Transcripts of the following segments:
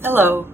Hello,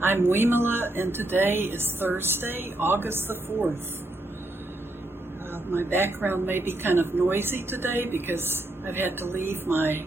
I'm Weemala, and today is Thursday, August the 4th. Uh, my background may be kind of noisy today because I've had to leave my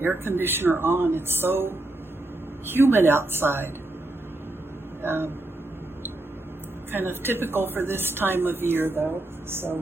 air conditioner on. It's so humid outside. Um, kind of typical for this time of year, though, so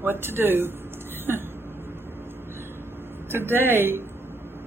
what to do? today,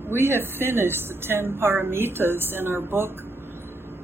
we have finished the Ten Paramitas in our book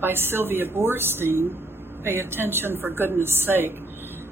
by Sylvia Boorstein, Pay Attention for Goodness Sake.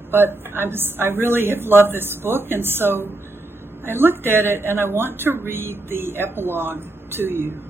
But I'm I really have loved this book, and so I looked at it and I want to read the epilogue to you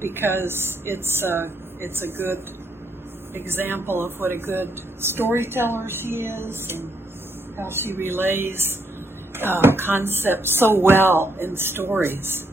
because it's a, it's a good example of what a good storyteller she is and how she relays uh, concepts so well in stories.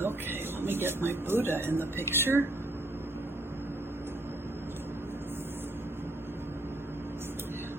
Okay, let me get my Buddha in the picture.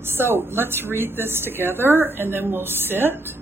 So let's read this together and then we'll sit.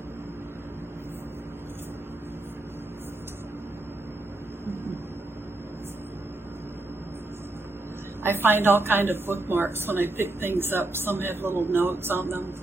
I find all kind of bookmarks when I pick things up. Some have little notes on them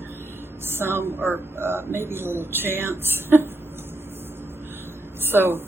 some or uh, maybe a little chance. so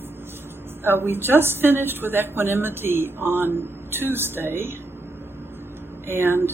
uh, we just finished with equanimity on Tuesday, and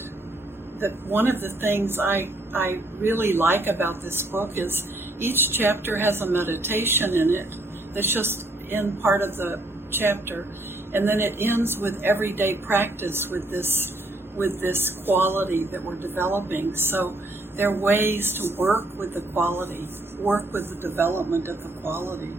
one of the things I I really like about this book is each chapter has a meditation in it that's just in part of the chapter, and then it ends with everyday practice with this with this quality that we're developing. So there are ways to work with the quality, work with the development of the quality.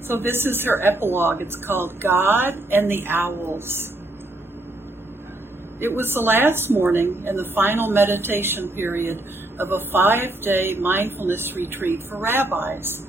So this is her epilogue. It's called God and the Owls. It was the last morning and the final meditation period of a five day mindfulness retreat for rabbis.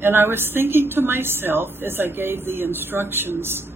And I was thinking to myself as I gave the instructions,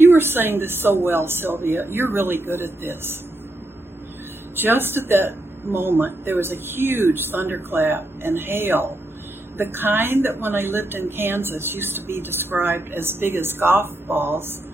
you were saying this so well, Sylvia. You're really good at this. Just at that moment, there was a huge thunderclap and hail, the kind that when I lived in Kansas used to be described as big as golf balls,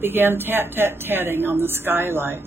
began tat tat tatting on the skylight.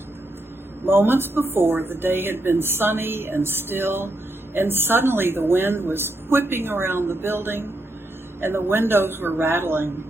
Moments before, the day had been sunny and still, and suddenly the wind was whipping around the building and the windows were rattling.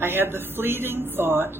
I had the fleeting thought,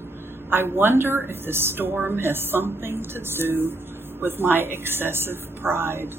I wonder if the storm has something to do with my excessive pride.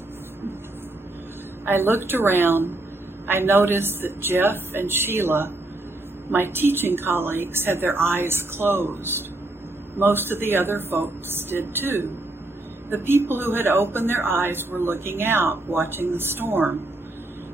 I looked around. I noticed that Jeff and Sheila, my teaching colleagues, had their eyes closed. Most of the other folks did too. The people who had opened their eyes were looking out, watching the storm.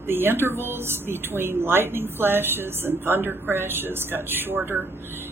The intervals between lightning flashes and thunder crashes got shorter.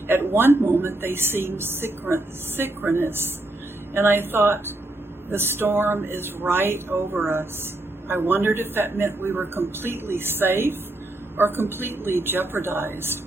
At one moment, they seemed synchronous, and I thought, the storm is right over us. I wondered if that meant we were completely safe or completely jeopardized.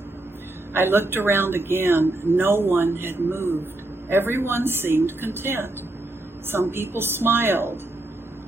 I looked around again. No one had moved. Everyone seemed content. Some people smiled.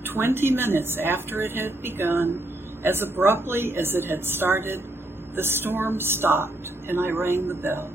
Twenty minutes after it had begun, as abruptly as it had started, the storm stopped and I rang the bell.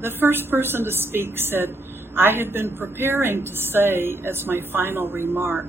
The first person to speak said, I had been preparing to say as my final remark,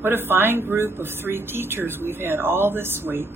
what a fine group of three teachers we've had all this week.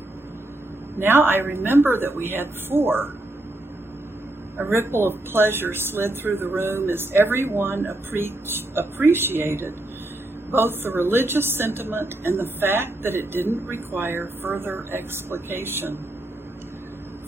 Now I remember that we had four. A ripple of pleasure slid through the room as everyone appre- appreciated both the religious sentiment and the fact that it didn't require further explication.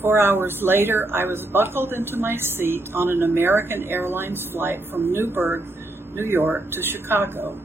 Four hours later, I was buckled into my seat on an American Airlines flight from Newburgh, New York to Chicago,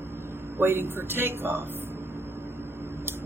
waiting for takeoff.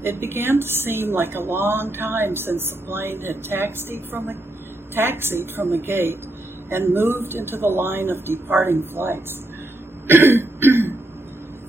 It began to seem like a long time since the plane had taxied from the, taxied from the gate and moved into the line of departing flights.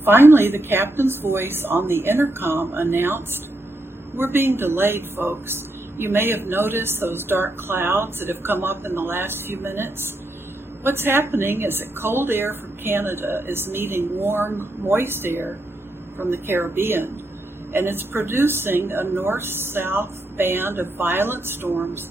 Finally, the captain's voice on the intercom announced, We're being delayed, folks. You may have noticed those dark clouds that have come up in the last few minutes. What's happening is that cold air from Canada is meeting warm, moist air from the Caribbean, and it's producing a north south band of violent storms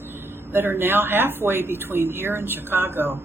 that are now halfway between here and Chicago.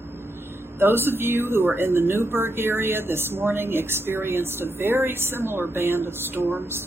Those of you who are in the Newburgh area this morning experienced a very similar band of storms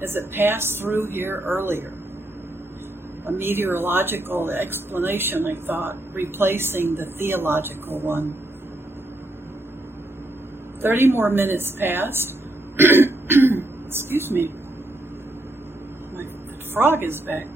as it passed through here earlier. A meteorological explanation, I thought, replacing the theological one. Thirty more minutes passed. Excuse me. My frog is back.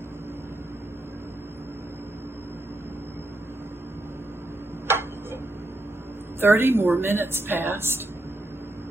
Thirty more minutes passed.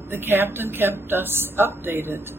The captain kept us updated.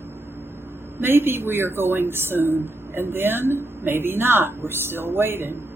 Maybe we are going soon, and then maybe not. We're still waiting.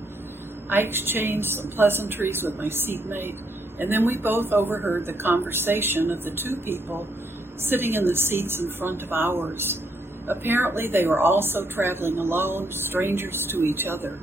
I exchanged some pleasantries with my seatmate, and then we both overheard the conversation of the two people sitting in the seats in front of ours. Apparently, they were also traveling alone, strangers to each other.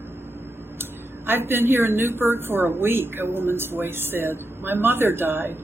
I've been here in Newburgh for a week, a woman's voice said. My mother died.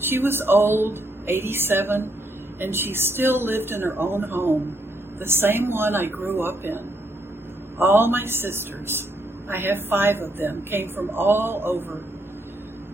She was old, 87, and she still lived in her own home, the same one I grew up in. All my sisters, I have five of them, came from all over.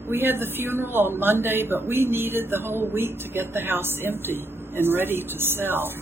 We had the funeral on Monday, but we needed the whole week to get the house empty and ready to sell.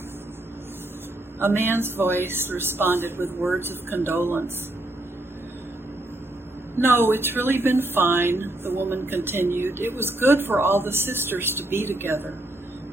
A man's voice responded with words of condolence. No, it's really been fine, the woman continued. It was good for all the sisters to be together.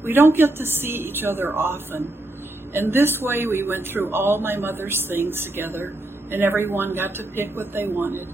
We don't get to see each other often. And this way we went through all my mother's things together, and everyone got to pick what they wanted.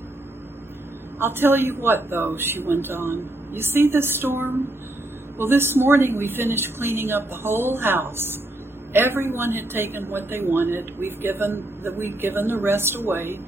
I'll tell you what, though, she went on. You see this storm? Well, this morning we finished cleaning up the whole house. Everyone had taken what they wanted. We've given the, we've given the rest away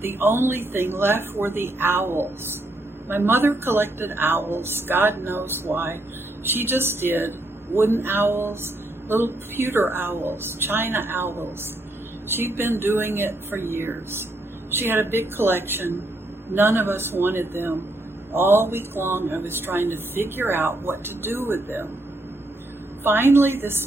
the only thing left were the owls. My mother collected owls, God knows why. She just did. Wooden owls, little pewter owls, china owls. She'd been doing it for years. She had a big collection. None of us wanted them. All week long I was trying to figure out what to do with them. Finally, this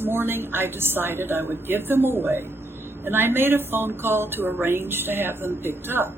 morning I decided I would give them away and I made a phone call to arrange to have them picked up.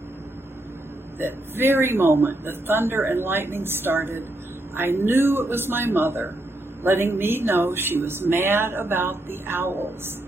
That very moment the thunder and lightning started, I knew it was my mother, letting me know she was mad about the owls.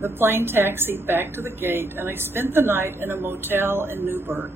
The plane taxied back to the gate, and I spent the night in a motel in Newburgh.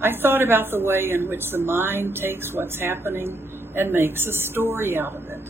I thought about the way in which the mind takes what's happening and makes a story out of it.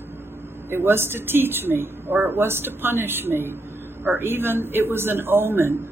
It was to teach me, or it was to punish me, or even it was an omen.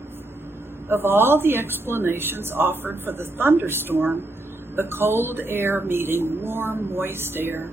Of all the explanations offered for the thunderstorm, the cold air meeting warm, moist air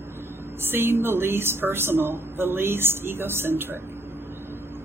seemed the least personal, the least egocentric.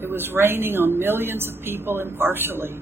It was raining on millions of people impartially.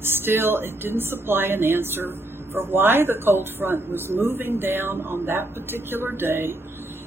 Still, it didn't supply an answer for why the cold front was moving down on that particular day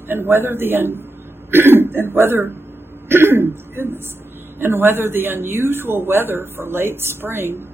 and whether the un- and whether goodness and whether the unusual weather for late spring,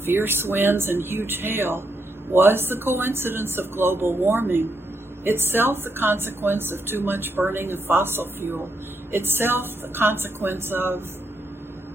fierce winds and huge hail, was the coincidence of global warming, itself the consequence of too much burning of fossil fuel, itself the consequence of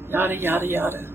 yada yada yada.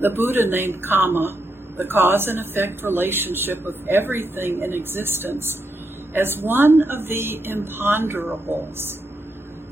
The Buddha named karma the cause and effect relationship of everything in existence as one of the imponderables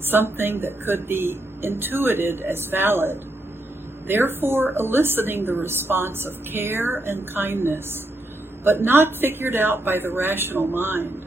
something that could be intuited as valid, therefore eliciting the response of care and kindness, but not figured out by the rational mind.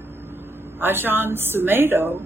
Ajahn Sumedho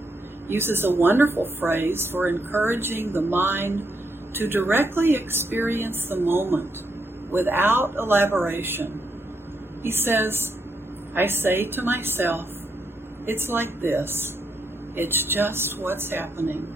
uses a wonderful phrase for encouraging the mind to directly experience the moment without elaboration. He says, I say to myself, it's like this. It's just what's happening.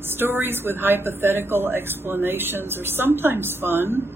Stories with hypothetical explanations are sometimes fun.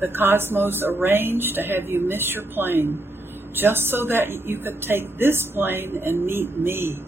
The cosmos arranged to have you miss your plane just so that you could take this plane and meet me.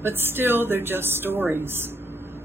But still, they're just stories.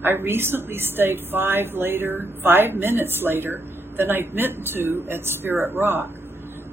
I recently stayed five later, five minutes later than I'd meant to at Spirit Rock,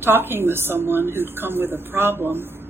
talking with someone who'd come with a problem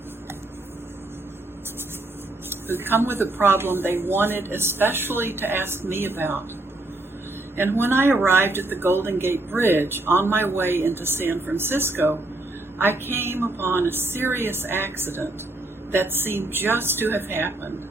who'd come with a problem they wanted especially to ask me about. And when I arrived at the Golden Gate Bridge on my way into San Francisco, I came upon a serious accident that seemed just to have happened.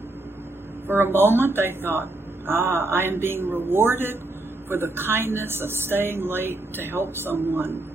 For a moment I thought, ah, I am being rewarded for the kindness of staying late to help someone.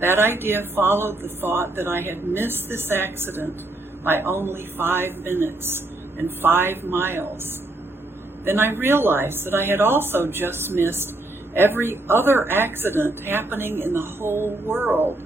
That idea followed the thought that I had missed this accident by only five minutes and five miles. Then I realized that I had also just missed every other accident happening in the whole world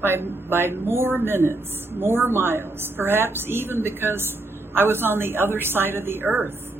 by, by more minutes, more miles, perhaps even because I was on the other side of the earth.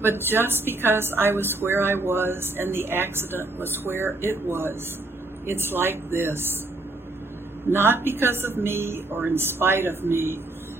But just because I was where I was and the accident was where it was, it's like this. Not because of me or in spite of me,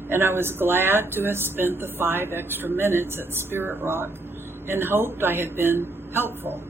and I was glad to have spent the five extra minutes at Spirit Rock and hoped I had been helpful.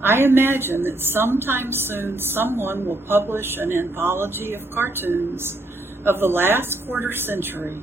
I imagine that sometime soon someone will publish an anthology of cartoons of the last quarter century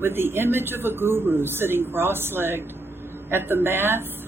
with the image of a guru sitting cross legged at the math.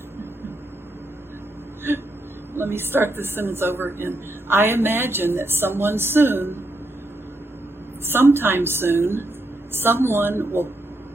Let me start this sentence over again. I imagine that someone soon, sometime soon, someone will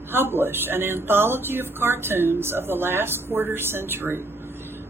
publish an anthology of cartoons of the last quarter century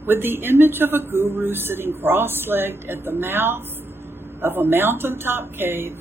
with the image of a guru sitting cross legged at the mouth of a mountaintop cave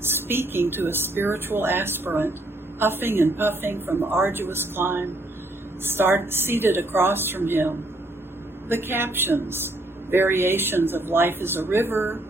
speaking to a spiritual aspirant, puffing and puffing from the arduous climb, start, seated across from him. The captions, variations of life is a river,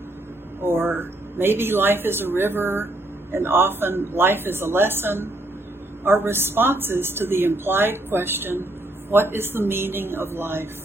or maybe life is a river, and often life is a lesson, are responses to the implied question, what is the meaning of life?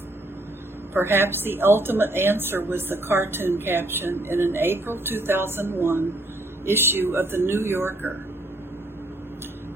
Perhaps the ultimate answer was the cartoon caption in an April 2001 issue of The New Yorker.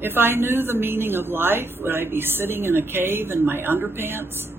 If I knew the meaning of life, would I be sitting in a cave in my underpants?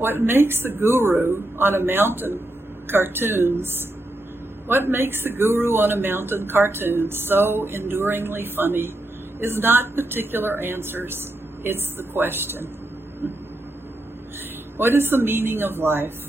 What makes the guru on a mountain cartoons what makes the Guru on a Mountain cartoon so enduringly funny is not particular answers, it's the question. what is the meaning of life?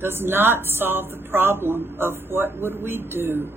Does not solve the problem of what would we do.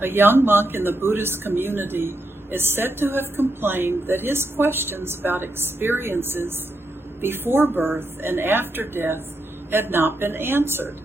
A young monk in the Buddhist community is said to have complained that his questions about experiences before birth and after death had not been answered.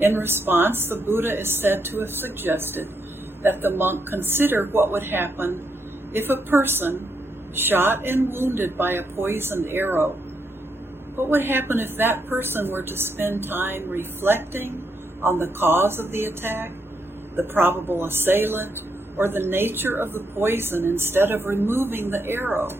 In response, the Buddha is said to have suggested that the monk consider what would happen if a person shot and wounded by a poisoned arrow. What would happen if that person were to spend time reflecting on the cause of the attack, the probable assailant, or the nature of the poison instead of removing the arrow?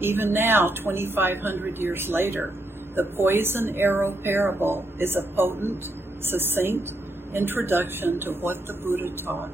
Even now, 2,500 years later, the poison arrow parable is a potent succinct introduction to what the Buddha taught.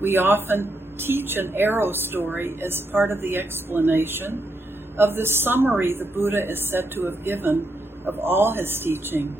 We often teach an arrow story as part of the explanation of the summary the Buddha is said to have given of all his teaching.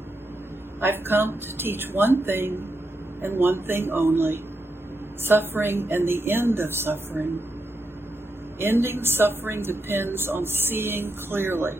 I've come to teach one thing and one thing only suffering and the end of suffering. Ending suffering depends on seeing clearly,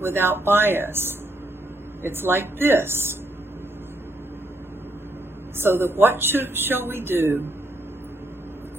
without bias. It's like this so that what should, shall we do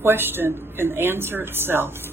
question can answer itself.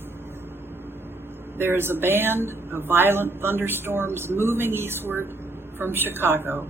There is a band of violent thunderstorms moving eastward from Chicago.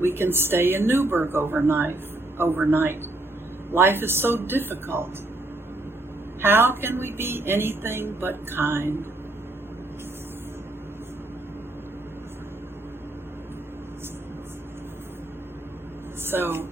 We can stay in Newburgh overnight. Overnight, life is so difficult. How can we be anything but kind? So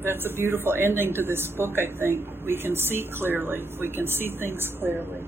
that's a beautiful ending to this book, I think. We can see clearly, we can see things clearly.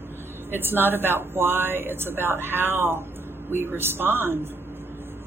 It's not about why, it's about how we respond.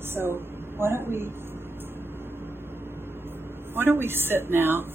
So, why don't we why don't we sit now?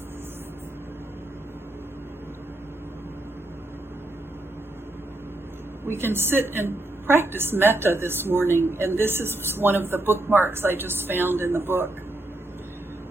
we can sit and practice metta this morning, and this is one of the bookmarks I just found in the book.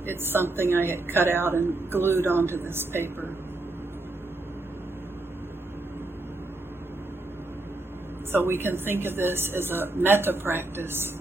It's something I had cut out and glued onto this paper. So we can think of this as a metta practice.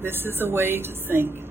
This is a way to think.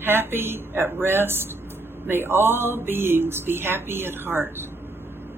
Happy, at rest, may all beings be happy at heart.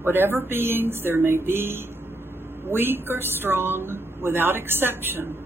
Whatever beings there may be, weak or strong, without exception,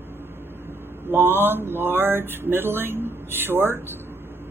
long, large, middling, short,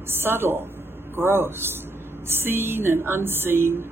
subtle, gross, seen and unseen,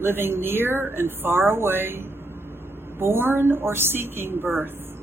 living near and far away, born or seeking birth.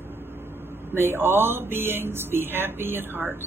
May all beings be happy at heart.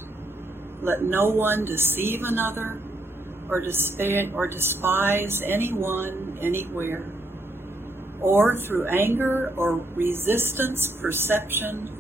Let no one deceive another or, despair, or despise anyone anywhere, or through anger or resistance perception,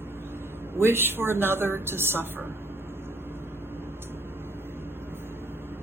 wish for another to suffer.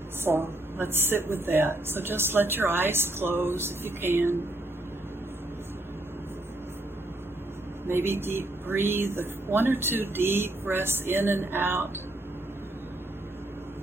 So let's sit with that. So just let your eyes close if you can. Maybe deep breathe one or two deep breaths in and out.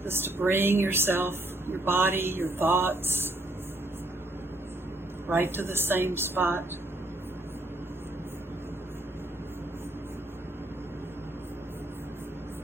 Just to bring yourself, your body, your thoughts right to the same spot.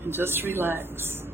And just relax.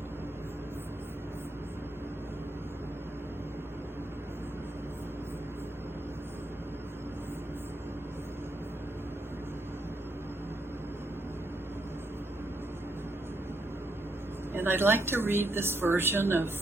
And I'd like to read this version of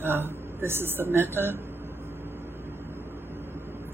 uh, this is the metta.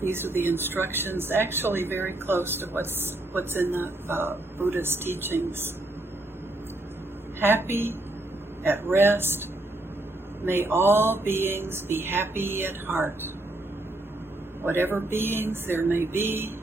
These are the instructions, actually very close to what's what's in the uh, Buddha's teachings. Happy at rest, may all beings be happy at heart. Whatever beings there may be,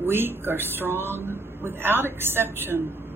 weak or strong, without exception,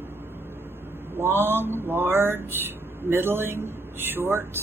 long, large, middling, short,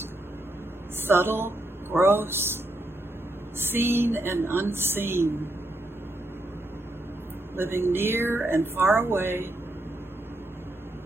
subtle, gross, seen and unseen, living near and far away,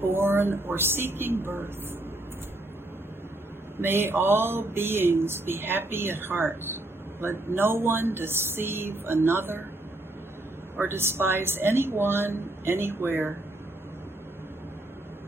born or seeking birth. May all beings be happy at heart. Let no one deceive another or despise anyone anywhere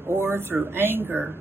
or through anger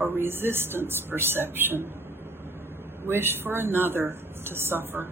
or resistance perception, wish for another to suffer.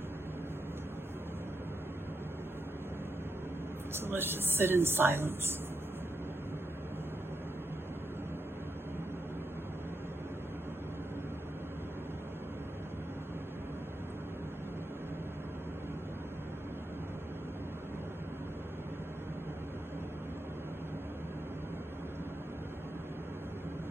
So let's just sit in silence.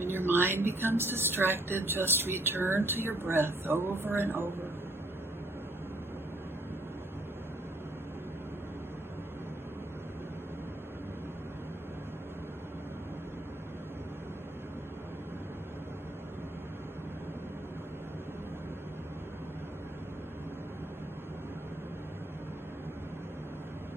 When your mind becomes distracted, just return to your breath over and over.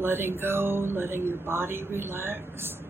Letting go, letting your body relax.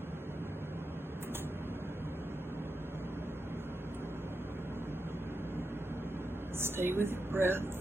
Stay with your breath.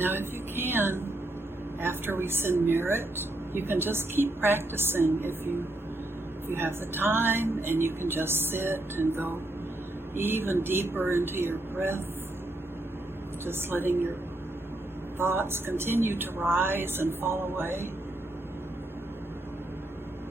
Now, if you can, after we send merit, you can just keep practicing if you if you have the time and you can just sit and go even deeper into your breath, just letting your thoughts continue to rise and fall away.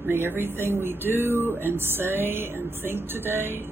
May everything we do and say and think today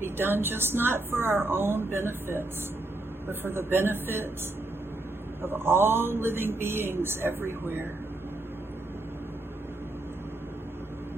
be done just not for our own benefits, but for the benefits of all living beings everywhere.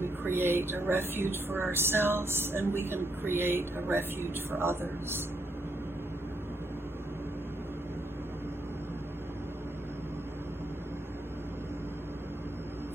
We create a refuge for ourselves and we can create a refuge for others.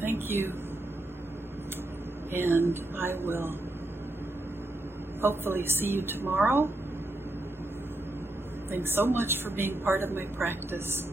Thank you. And I will hopefully see you tomorrow. Thanks so much for being part of my practice.